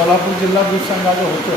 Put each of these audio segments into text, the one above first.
सोलापूर जिल्हा दूध संघाचं होतं.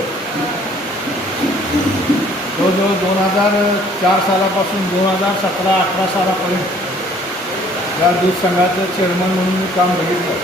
जवळजवळ दोन हजार चार सालापासून दोन हजार सतरा अठरा सालापर्यंत या दूध संघाचं चेअरमन म्हणून मी काम बघितलं.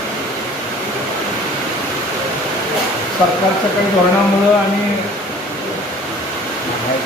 सरकारच्या काही धोरणामुळं आणि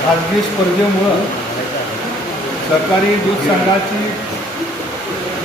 खाजगी स्पर्धेमुळं सरकारी दूध संघाची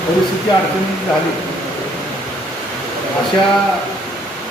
परिस्थिती अडचणीत झाली. अशा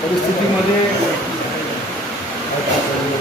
परिस्थितीमध्ये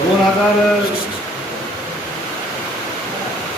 दोन हजार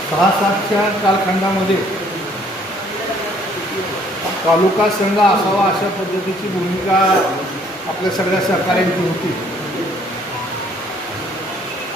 सहा सातच्या कालखंडामध्ये तालुका संघ असावा अशा पद्धतीची भूमिका आपल्या सगळ्या सहकार्यांची होती.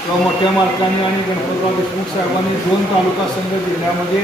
किंवा मोठ्या मालकांनी आणि गणपतराव देशमुख साहेबांनी दोन तालुका संघ जिल्ह्यामध्ये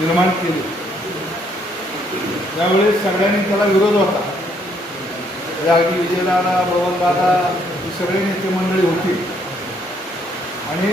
निर्माण केले. त्यावेळेस सगळ्यांनी त्याला विरोध होता. या अगदी विजयदादा बबनदादा ही सगळी नेते मंडळी होती. आणि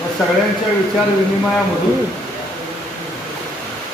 या सगळ्यांच्या विचार विनिमयामधून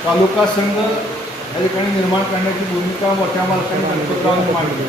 तालुका संघ या ठिकाणी निर्माण करण्याची भूमिका मोठ्या मालकांनी गणपतरावांनी मांडली.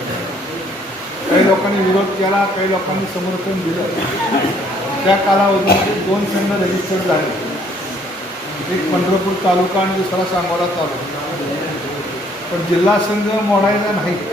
काही लोकांनी विरोध केला काही लोकांनी समर्थन दिलं. त्या कालावधीमध्ये दोन संघ रजिस्टर झाले. एक पंढरपूर तालुका आणि दुसरा सांगोला तालुका. पण जिल्हा संघ मोडायचा नाही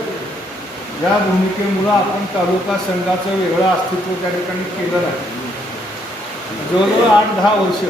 या भूमिकेमुळं आपण तालुका संघाचं वेगळं अस्तित्व त्या ठिकाणी केलं नाही जवळजवळ आठ दहा वर्ष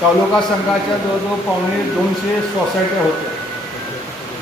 तालुका संघाच्या जवळजवळ पावणे दोनशे सोसायट्या होत्या.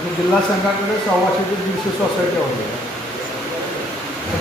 आणि जिल्हा संघाकडे सव्वाशे ते दीडशे सोसायट्या होत्या.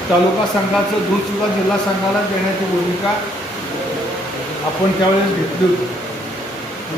तालुका संघाचं दूधसुद्धा जिल्हा संघाला देण्याची भूमिका आपण त्यावेळेस घेतली होती.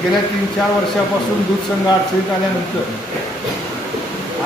गेल्या तीन चार वर्षापासून दूध संघ अडचणीत आल्यानंतर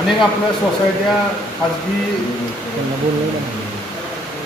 अनेक आपल्या सोसायट्या खाजगी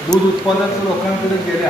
दूध उत्पादक लोकांकडे गेल्या.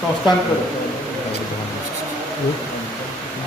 संस्थांकडे.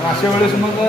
अशा वेळेस मग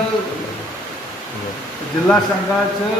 जिल्हा संघाचं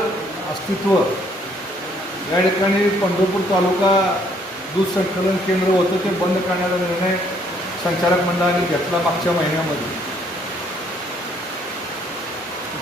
अस्तित्व या ठिकाणी पंढरपूर तालुका दूध संकलन केंद्र होतं ते बंद करण्याचा निर्णय संचालक मंडळाने घेतला मागच्या महिन्यामध्ये.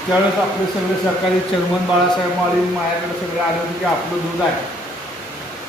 त्यावेळेस आपले सगळे सरकारी चेअरमन बाळासाहेब माळी माझ्याकडे सगळे आले होते की आपलं दूध आहे.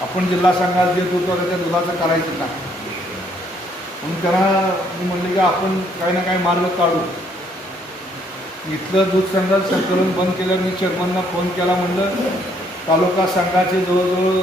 आपण जिल्हा संघात देत होतो तर त्या दुधाचं करायचं का? म्हणून त्यांना मी म्हणले की आपण काही ना काही मार्ग काढू. इथलं दूध संघात संकलन बंद केलं मी चेअरमनला फोन केला म्हणलं तालुका संघाचे जवळजवळ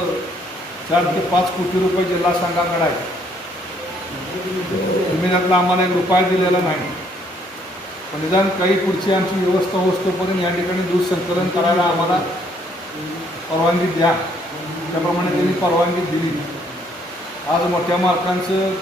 चार ते पाच कोटी रुपये जिल्हा संघाकडे आहे तुम्ही त्यातला आम्हाला एक रुपया दिलेला नाही. पण निदान काही पुढची आमची व्यवस्था होतोपर्यंत या ठिकाणी दूध संकलन करायला आम्हाला परवानगी द्या. त्याप्रमाणे त्यांनी परवानगी दिली. आज मोठ्या मार्कांचं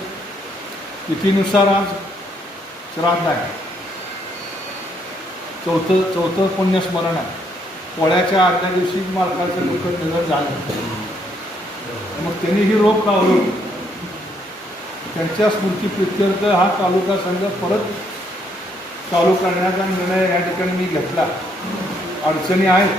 तिथीनुसार आज श्राद्ध आहे. चौथं चौथं पुण्यस्मरण आहे. पोळ्याच्या आदल्या दिवशी मालकाचं दुःखद निधन झालं. मग त्यांनी ही रोप लावलं त्यांच्या स्मृती प्रित्यर्थ हा तालुका संघ परत चालू करण्याचा निर्णय या ठिकाणी मी घेतला. अडचणी आहेत.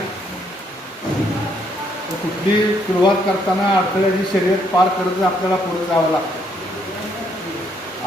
तर कुठली सुरुवात करताना अडथळ्याची शर्यत पार करत आपल्याला पुढे जावं लागतं.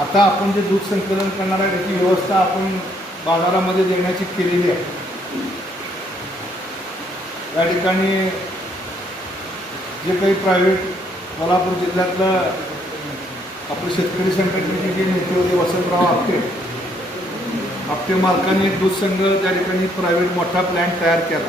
आता आपण जे दूध संकलन करणार आहे त्याची व्यवस्था आपण बाजारामध्ये देण्याची केलेली आहे. या ठिकाणी जे काही प्रायव्हेट कोल्हापूर जिल्ह्यातलं आपले शेतकरी संघटनेचे जे नेते होते वसंतराव आपटे आपटे मालकाने दूध संघ त्या ठिकाणी प्रायव्हेट मोठा प्लॅन तयार केला.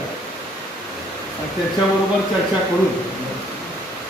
आणि त्याच्याबरोबर चर्चा करून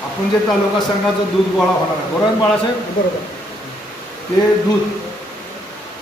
आपण जे तालुका संघाचं दूध गोळा होणार आहे. बरोबर बाळासाहेब? बरोबर. ते दूध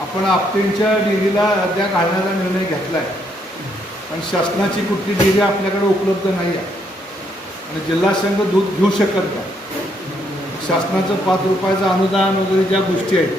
आपण आपटेंच्या डेअरीला अद्या घालण्याचा निर्णय घेतला आहे पण शासनाची कुठली डेअरी आपल्याकडे उपलब्ध नाही आहे. आणि जिल्हा संघ दूध घेऊ शकत नाही. शासनाचं पाच रुपयाचं अनुदान वगैरे ज्या गोष्टी आहेत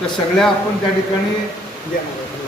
त्या सगळ्या आपण त्या ठिकाणी म्हणजे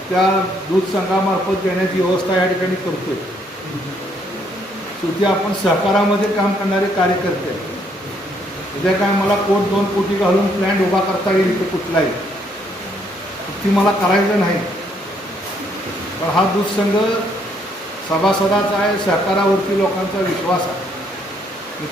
त्या दूध संघामार्फत देण्याची व्यवस्था या ठिकाणी करतोय. शेवटी आपण सहकारामध्ये काम करणारे कार्यकर्ते. आहेत. उद्या काय मला कोट दोन कोटी घालून प्लॅन उभा करता येईल इथं कुठलाही. ती मला करायचं नाही. पण हा दूध संघ सभासदाचा आहे सहकारावरती लोकांचा विश्वास आहे.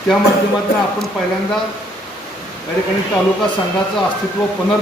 त्या माध्यमातून आपण पहिल्यांदा या ठिकाणी तालुका संघाचं अस्तित्व पुनर्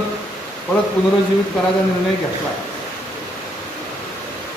परत पुनरुज्जीवित करायचा निर्णय घेतला.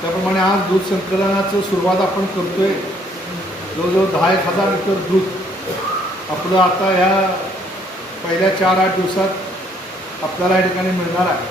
त्याप्रमाणे आज दूध संकलनाचं सुरुवात आपण करतोय. जवळजवळ दहा एक हजार लिटर दूध आपलं आता ह्या पहिल्या चार आठ दिवसात आपल्याला या ठिकाणी मिळणार आहे.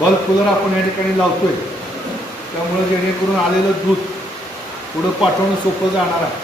बल्ब कूलर आपण या ठिकाणी लावतो आहे त्यामुळं जेणेकरून आलेलं दूध पुढं पाठवणं सोपं जाणार आहे.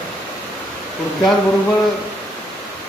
पण त्याचबरोबर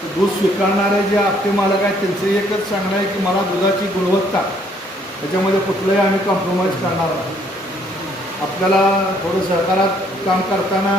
दूध स्वीकारणारे जे आपले मालक आहेत त्यांचं एकच सांगणं आहे की मला दुधाची गुणवत्ता त्याच्यामध्ये कुठलंही आम्ही कॉम्प्रोमाइज करणार नाही. आपल्याला थोडं सहकारात काम करताना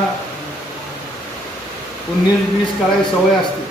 उन्नीस वीस करायची सवय असते.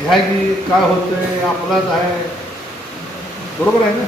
घ्या की काय होतंय आपलाच आहे. बरोबर आहे ना?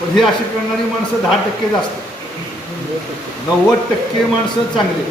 पण ही अशी करणारी माणसं दहा टक्केच असतात नव्वद टक्के माणसं चांगली.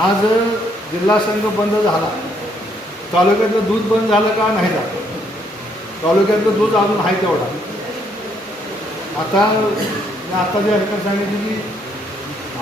आज जिल्हा संघ बंद झाला तालुक्यातलं दूध बंद झालं का नाही झालं? तालुक्यातलं दूध अजून आहे तेवढा. आता आता जे हरकत सांगितली की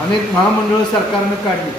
अनेक महामंडळं सरकारनं काढली.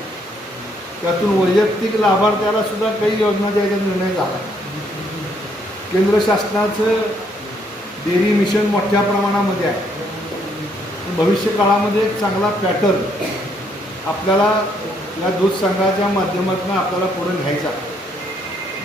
त्यातून वैयक्तिक लाभार्थ्याला सुद्धा काही योजना द्यायचा निर्णय झाला. केंद्र शासनाचं डेअरी मिशन मोठ्या प्रमाणामध्ये आहे. भविष्य काळामध्ये एक चांगला पॅटर्न आपल्याला या दूध संघाच्या माध्यमातून आपल्याला पुढे घ्यायचा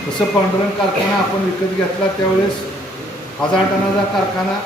जसं पांडुरंग कारखाना आपण विकत घेतला त्यावेळेस हजार टनाचा कारखाना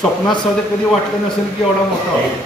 स्वप्नात सुद्धा कधी वाटलं नसेल की एवढा मोठा होईल.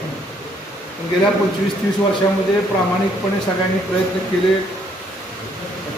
पण गेल्या पंचवीस तीस वर्षामध्ये प्रामाणिकपणे सगळ्यांनी प्रयत्न केले.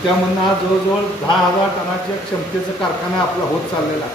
त्यामधनं आज जवळजवळ दहा हजार टनाच्या क्षमतेचा कारखाना आपला होत चाललेला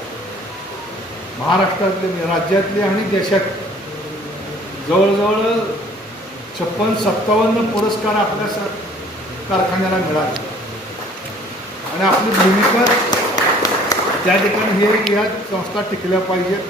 महाराष्ट्रातले राज्यातले आणि देशात जवळजवळ छप्पन सत्तावन्न पुरस्कार आपल्या स कारखान्याला मिळाले. आणि आपली भूमिका त्या ठिकाणी हे या संस्था टिकल्या पाहिजेत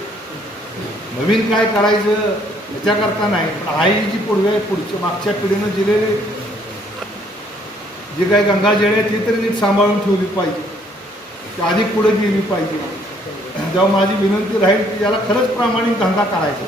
नवीन काय करायचं याच्याकरता नाही. पण आई जी पुढे पुढच्या मागच्या पिढीनं दिलेली जी काही गंगाजळ आहे ती तरी नीट सांभाळून ठेवली पाहिजे. ती अधिक पुढे गेली पाहिजे. जेव्हा माझी विनंती राहील की याला खरंच प्रामाणिक धंदा करायचा.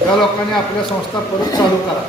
त्या लोकांनी आपल्या संस्था परत चालू करा.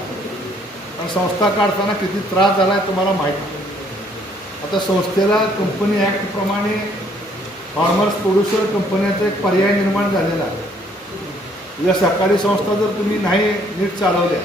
आणि संस्था काढताना किती त्रास झाला आहे तुम्हाला माहीत आता संस्थेला कंपनी ॲक्टप्रमाणे फार्मर्स प्रोड्युसर कंपन्याचा एक पर्याय निर्माण झालेला आहे. या सहकारी संस्था जर तुम्ही नाही नीट चालवल्या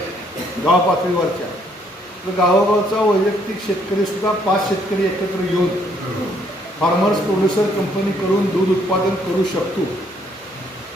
गाव पातळीवरच्या तर गावोगावचा वैयक्तिक शेतकरीसुद्धा पाच शेतकरी एकत्र येऊन फार्मर्स प्रोड्युसर कंपनी करून दूध उत्पादन करू शकतो.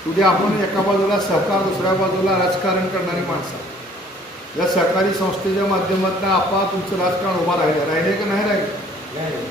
उद्या आपण एका बाजूला सहकार दुसऱ्या बाजूला राजकारण करणारी माणसं. या सहकारी संस्थेच्या माध्यमातून आपा तुमचं राजकारण उभा राहिलं. राहिले का नाही राहिलं?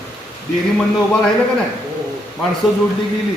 डेअरीमधनं उभा राहिलं का नाही? माणसं जोडली गेली.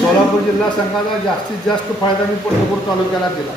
सोलापूर जिल्हा संघाचा जास्तीत जास्त फायदा मी पंढरपूर तालुक्याला दिला.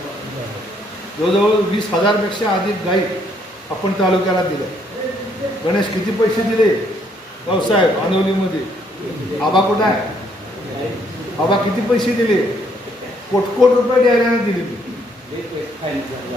जवळजवळ वीस हजारपेक्षा अधिक गाई आपण तालुक्याला दिल्या. गणेश किती पैसे दिले? साहेब आनवलीमध्ये आबा कुठं आहे? बाबा किती पैसे दिले? कोटकोट रुपये द्यायला दिले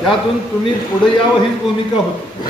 त्यातून तुम्ही पुढे यावं हीच भूमिका होती.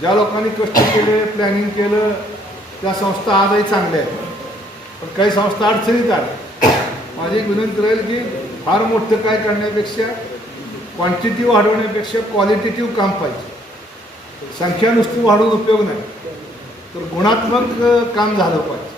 ज्या लोकांनी कष्ट केले प्लॅनिंग केलं त्या संस्था आजही चांगल्या आहेत. पण काही संस्था अडचणीत आल्या. माझी एक विनंती राहील की फार मोठं काय करण्यापेक्षा क्वांटिटी वाढवण्यापेक्षा क्वालिटेटिव्ह काम पाहिजे. संख्या नुसती वाढवून उपयोग नाही. तर गुणात्मक काम झालं पाहिजे.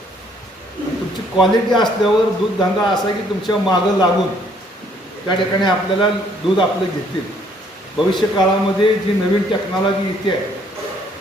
क्वालिटी असल्यावर दूध धंदा असा की तुमच्या मागं लागून त्या ठिकाणी आपल्याला दूध आपलं घेतील. भविष्य काळामध्ये जी नवीन टेक्नॉलॉजी इथे आहे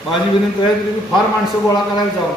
माझी विनंती आहे की तुम्ही फार माणसं गोळा करायला जाऊ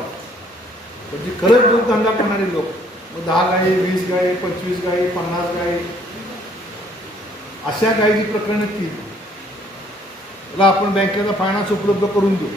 पण जी खरंच दूध धंदा करणारे लोक मग दहा गाई वीस गाई पंचवीस गाई पन्नास गाई अशा गायीची प्रकरणं ती त्याला आपण बँकेचा फायनान्स उपलब्ध करून देऊ.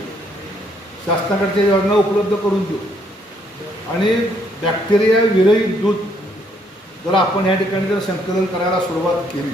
शासनाकडच्या योजना उपलब्ध करून देऊ. आणि बॅक्टेरिया विरहित दूध जर आपण या ठिकाणी जर संकलन करायला सुरुवात केली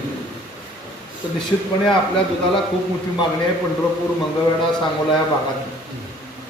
तर निश्चितपणे आपल्या दुधाला खूप मोठी मागणी आहे. पंढरपूर मंगळवेढा सांगोला या भागात.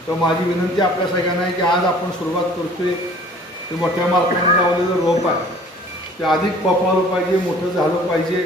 तर माझी विनंती आपल्या सगळ्यांना आहे की आज आपण सुरुवात करतोय. ते मोठ्या मालकाने लावलेलं रोप आहे. ते अधिक पपावलं पाहिजे मोठं झालं पाहिजे.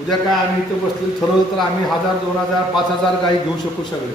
उद्या काय आम्ही इथं बसलेलं ठरवलं तर आम्ही हजार दोन हजार पाच हजार गाई घेऊ शकू सगळे.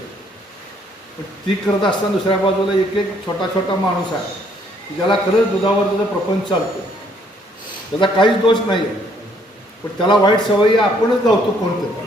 पण ती करत असताना दुसऱ्या बाजूला एक एक छोटा छोटा माणूस आहे. की ज्याला खरंच दुधावर त्याचा प्रपंच चालतो. त्याचा काहीच दोष नाही आहे पण त्याला वाईट सवयी आपणच लावतो कोणतं.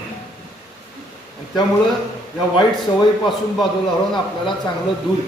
आणि त्यामुळं या वाईट सवयीपासून बाजूला राहून आपल्याला चांगलं दूध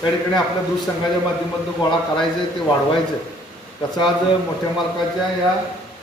त्या ठिकाणी आपल्या दूध संघाच्या माध्यमातून गोळा करायचं ते वाढवायचं त्याचा आज मोठ्या मालकाच्या या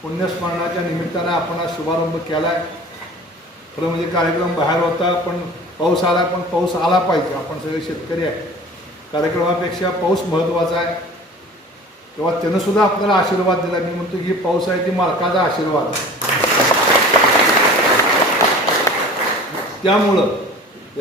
पुण्यस्मरणाच्या निमित्तानं आपण हा शुभारंभ केला आहे खरं म्हणजे कार्यक्रम बाहेर होता पण पाऊस आला पण पाऊस आला पाहिजे. आपण सगळे शेतकरी आहे. कार्यक्रमापेक्षा पाऊस महत्त्वाचा आहे. तेव्हा त्यानं सुद्धा आपल्याला आशीर्वाद दिला. मी म्हणतो की पाऊस आहे ती मालकाचा आशीर्वाद त्यामुळं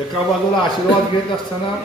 एका बाजूला आशीर्वाद घेत असताना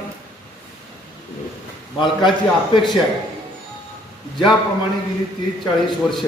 मालकाची अपेक्षा आहे ज्याप्रमाणे गेली तीस चाळीस वर्ष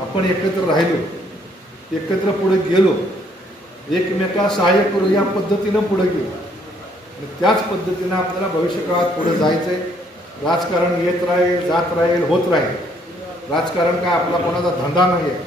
आपण एकत्र राहिलो एकत्र पुढे गेलो एकमेका सहाय्य करू या पद्धतीनं पुढे गेलो. आणि त्याच पद्धतीनं आपल्याला भविष्यकाळात पुढे जायचं आहे राजकारण येत राहील जात राहील होत राहील. राजकारण काय आपला कोणाचा धंदा नाही आहे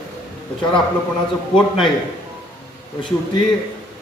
त्याच्यावर आपलं कोणाचं पोट नाही आहे तर शेवटी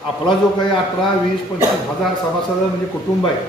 आपला जो काही अठरा वीस पंचवीस हजार सभासद म्हणजे कुटुंब आहे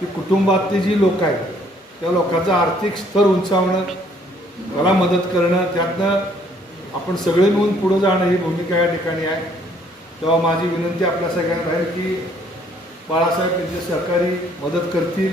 ती कुटुंबातली जी लोक आहेत त्या लोकांचं आर्थिक स्तर उंचावणं त्याला मदत करणं त्यातनं आपण सगळे मिळून पुढं जाणं ही भूमिका या ठिकाणी आहे. तेव्हा माझी विनंती आपल्या सगळ्यांना राहील की बाळासाहेब त्यांचे सहकारी मदत करतील.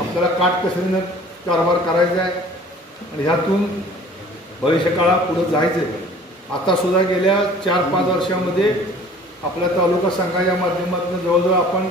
आपल्याला काटकसरीनं कारभार करायचा आहे. आणि ह्यातून भविष्यकाळात पुढं जायचं आहे आतासुद्धा गेल्या चार पाच वर्षामध्ये आपल्या तालुका संघाच्या माध्यमातून जवळजवळ आपण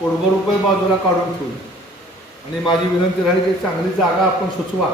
कोटभर रुपये बाजूला काढून ठेवू. आणि माझी विनंती राहील की चांगली जागा आपण सुचवा.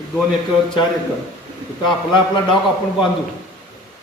एक दोन एकर चार एकर. तिथं आपला आपला डाव आपण बांधू.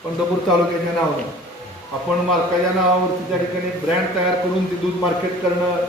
पंढरपूर तालुक्याच्या नावानं. आपण मालकाच्या नावावरती त्या ठिकाणी ब्रँड तयार करून ते दूध मार्केट करणं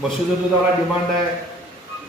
म्हशीच्या दुधाला डिमांड आहे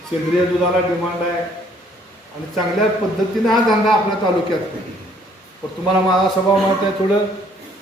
सेंद्रिय दुधाला डिमांड आहे. आणि चांगल्या पद्धतीनं हा धंदा आपल्या तालुक्यात होईल. पण तुम्हाला माझा स्वभाव माहीत आहे थोडं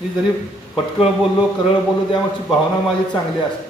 मी जरी फटकळ बोललो करळ बोललो त्यामागची भावना माझी चांगली असते.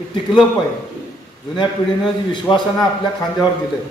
ते टिकलं पाहिजे. जुन्या पिढीनं जी विश्वासानं आपल्या खांद्यावर दिलं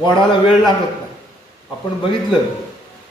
वाढायला वेळ लागत नाही. आपण बघितलं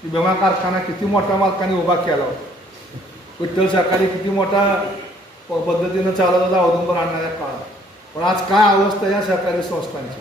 की विमा कारखाना किती मोठ्या मालकाने उभा केला होता. विठ्ठल सहकारी किती मोठा प- पद्धतीनं चालत होता औदुंबर आणणाऱ्या काळात. पण आज काय अवस्था या सहकारी संस्थांची?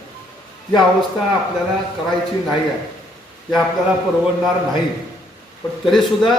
ती अवस्था आपल्याला करायची नाही आहे. ती आपल्याला परवडणार नाही. पण तरीसुद्धा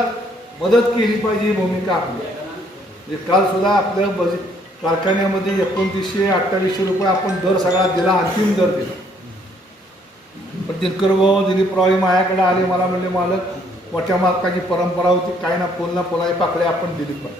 मदत केली पाहिजे ही भूमिका आपली. म्हणजे कालसुद्धा आपल्या बज कारखान्यामध्ये एकोणतीसशे अठ्ठावीसशे रुपये आपण दर सगळा दिला अंतिम दर दिला. पण दिनकर भाऊ दिलीपराव हे माझ्याकडे आले मला म्हणले मालक मोठ्या मालकाची परंपरा होती काय ना पोलना ना पोलाई पाकडे आपण दिली पण.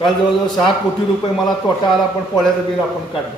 काल जवळजवळ सहा कोटी रुपये मला तोटा आला पण पोळ्याचं बिल आपण काढलं.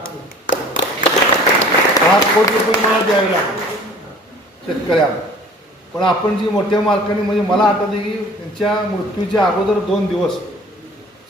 सहा कोटी रुपये मला द्यावे लागले शेतकऱ्याला. पण आपण जी मोठ्या मालकाने म्हणजे मला आठवते की त्यांच्या मृत्यूच्या अगोदर दोन दिवस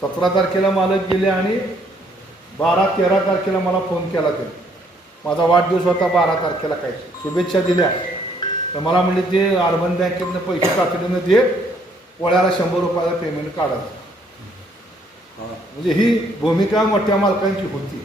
सतरा तारखेला मालक गेले आणि बारा तेरा तारखेला मला फोन केला ते माझा वाढदिवस होता बारा तारखेला काय शुभेच्छा दिल्या. तर मला म्हणजे ते अर्बन बँकेतनं पैसे तातडीनं दे पोळ्याला शंभर रुपयाला पेमेंट काढायचं म्हणजे ही भूमिका मोठ्या मालकांची होती.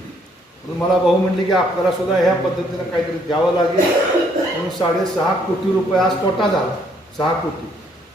म्हणून मला भाऊ म्हटले की आपल्याला सुद्धा ह्या पद्धतीनं काहीतरी द्यावं लागेल. म्हणून साडेसहा कोटी रुपये आज तोटा झाला. सहा कोटी.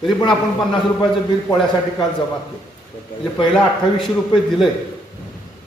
तरी पण आपण पन्नास रुपयाचं बिल पोळ्यासाठी काल जमा केलं. म्हणजे पहिला अठ्ठावीसशे रुपये दिले.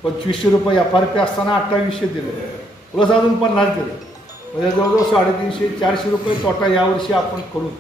पंचवीसशे रुपये एफ आर पी असताना अठ्ठावीसशे दिले. प्लस अजून पन्नास दिले. म्हणजे जवळजवळ साडेतीनशे चारशे रुपये तोटा यावर्षी आपण करून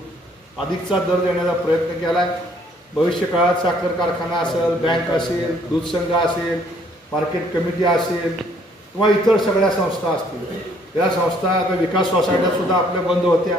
अधिकचा दर देण्याचा प्रयत्न केला आहे भविष्य काळात साखर कारखाना असेल बँक असेल दूध संघ असेल मार्केट कमिटी असेल किंवा इतर सगळ्या संस्था असतील. या संस्था आता विकास सोसायट्या सुद्धा आपल्या बंद होत्या.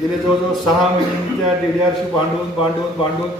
गेले जवळजवळ सहा महिने त्या डी डी आरशी भांडून भांडून भांडून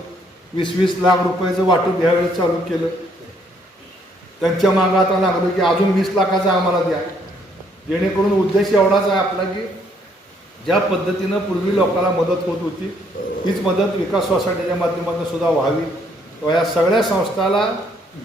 वीस वीस लाख रुपयाचं वाटून यावेळेस चालू केलं. त्यांच्या मागं आता लागलं की अजून वीस लाखाचं आम्हाला द्या. जेणेकरून उद्देश एवढाच आहे आपला की ज्या पद्धतीनं पूर्वी लोकांना मदत होत होती हीच मदत विकास सोसायटीच्या माध्यमातून सुद्धा व्हावी. तेव्हा या सगळ्या संस्थाला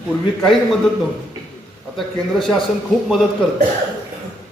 पूर्वी काहीच मदत नव्हती. आता केंद्र शासन खूप मदत करतं.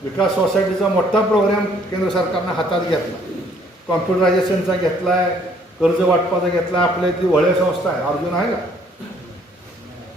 विकास सोसायटीचा मोठा प्रोग्राम केंद्र सरकारनं हातात घेतला. कॉम्प्युटरायझेशनचा घेतला आहे कर्ज वाटपाचा घेतला आहे आपल्या इथली वळ्या संस्था आहे. अर्जुन आहे का?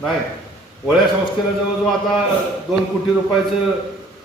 नाही. वळ्या संस्थेला जवळजवळ आता दोन कोटी रुपयाचं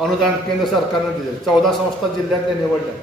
अनुदान केंद्र सरकारनं दिले चौदा संस्था जिल्ह्यातल्या निवडल्या.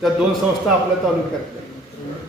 त्या दोन संस्था आपल्या तालुक्यातल्या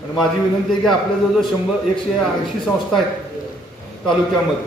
आणि माझी विनंती आहे की आपल्या जवळजवळ शंभर एकशे ऐंशी संस्था आहेत तालुक्यामध्ये.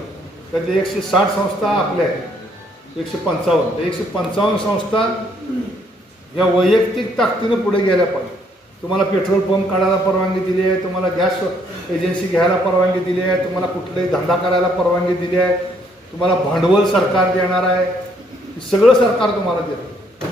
त्यातले एकशे साठ संस्था आपल्या आहेत. एकशे पंचावन्न. तर एकशे पंचावन्न संस्था या वैयक्तिक ताकदीनं पुढे गेल्या पाहिजे तुम्हाला पेट्रोल पंप काढायला परवानगी दिली आहे तुम्हाला गॅस एजन्सी घ्यायला परवानगी दिली आहे तुम्हाला कुठलाही धंदा करायला परवानगी दिली आहे तुम्हाला भांडवल सरकार देणार आहे सगळं सरकार तुम्हाला देतं.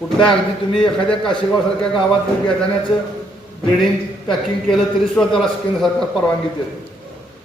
कुठल्या अगदी तुम्ही एखाद्या काशेगावसारख्या गावात जर बेदाण्याचं ब्रिडिंग पॅकिंग केलं तरी सुद्धा त्याला केंद्र सरकार परवानगी देतं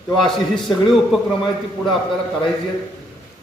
तेव्हा अशी ही सगळी उपक्रम आहेत ती पुढं आपल्याला करायची आहेत.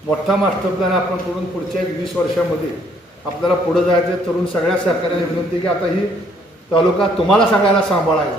मोठा मास्टर प्लॅन आपण करून पुढच्या एक वीस वर्षामध्ये आपल्याला पुढं जायचं आहे. तरुण सगळ्या सहकार्याने विनंती की आता ही तालुका तुम्हाला सगळ्याला सांभाळायचा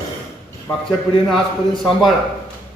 मागच्या पिढीनं आजपर्यंत सांभाळा.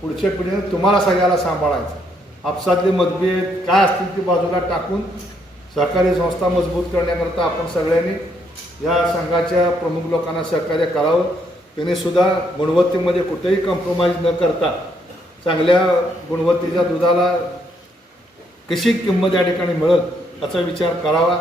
पुढच्या पिढीनं तुम्हाला सगळ्याला सांभाळायचं आपसातले मतभेद काय असतील ते बाजूला टाकून सहकारी संस्था मजबूत करण्याकरता आपण सगळ्यांनी या संघाच्या प्रमुख लोकांना सहकार्य करावं. त्यांनी सुद्धा गुणवत्तेमध्ये कुठेही कॉम्प्रोमाइज न करता चांगल्या गुणवत्तेच्या दुधाला कशी किंमत या ठिकाणी मिळत याचा विचार करावा.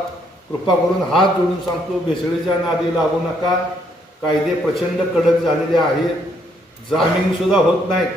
कृपा करून हात जोडून सांगतो भेसळीच्या नादी लागू नका. कायदे प्रचंड कडक झालेले आहेत. जामीनसुद्धा होत नाहीत.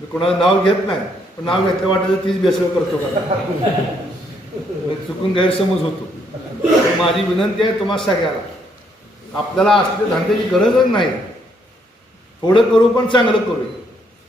मी कोणाला नाव घेत नाही पण नाव घेतलं वाटायचं तीच बेसळ करतो का? चुकून गैरसमज होतो. माझी विनंती आहे तुम्हा सगळ्याला आपल्याला असले धंद्याची गरजच नाही. थोडं करू पण चांगलं करू.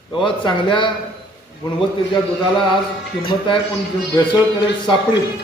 तेव्हा चांगल्या गुणवत्तेच्या दुधाला आज किंमत आहे पण भेसळ करेल सापडेल.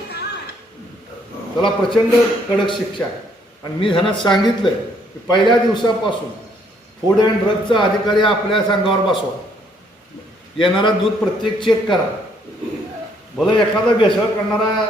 त्याला प्रचंड कडक शिक्षा आणि मी ह्यांना सांगितलं की पहिल्या दिवसापासून फूड अँड ड्रगचा अधिकारी आपल्या संघावर बसवा. येणारा दूध प्रत्येक चेक करा. भलं एखादा भेसळ करणारा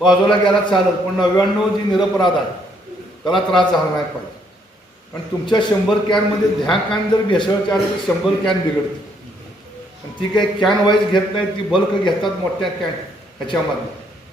बाजूला गेला चालत पण नव्याण्णव जी निरपराध आहे त्याला त्रास झाला नाही पाहिजे. आणि तुमच्या शंभर कॅनमध्ये ध्या कॅन जर भेसळचे आली तर शंभर कॅन बिघडते. आणि ती काही कॅन वाईज घेत नाही ती बल्क घेतात मोठ्या कॅन ह्याच्यामध्ये.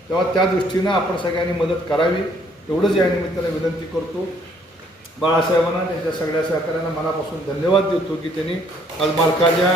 तेव्हा त्या दृष्टीनं आपण सगळ्यांनी मदत करावी. एवढंच या निमित्ताने विनंती करतो. बाळासाहेबांना त्यांच्या सगळ्या सहकाऱ्यांना मनापासून धन्यवाद देतो की त्यांनी आज मालकाच्या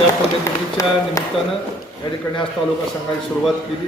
या पद्धतीच्या निमित्तानं या ठिकाणी आज तालुका संघाची सुरुवात केली.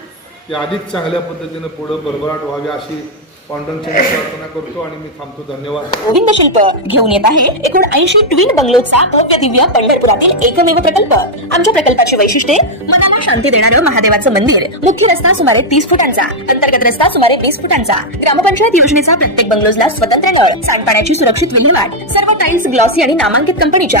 ती अधिक चांगल्या पद्धतीनं पुढं भरभराट व्हावी अशी पांडुरंगची प्रार्थना करतो आणि मी थांबतो. धन्यवाद. गोविंद शिल्प घेऊन येत आहे एकूण ऐंशी ट्विन बंगलोचा भव्य दिव्य पंढरपुरातील एकमेव प्रकल्प. आमच्या प्रकल्पाची वैशिष्ट्ये मनाला शांती देणारं महादेवाचं मंदिर. मुख्य रस्ता सुमारे तीस फुटांचा अंतर्गत रस्ता सुमारे वीस फुटांचा. ग्रामपंचायत योजनेचा प्रत्येक बंगलोजला स्वतंत्र नळ सांडपाण्याची सुरक्षित विल्हेवाट. सर्व टाइल्स ग्लॉसी आणि नामांकित कंपनीच्या.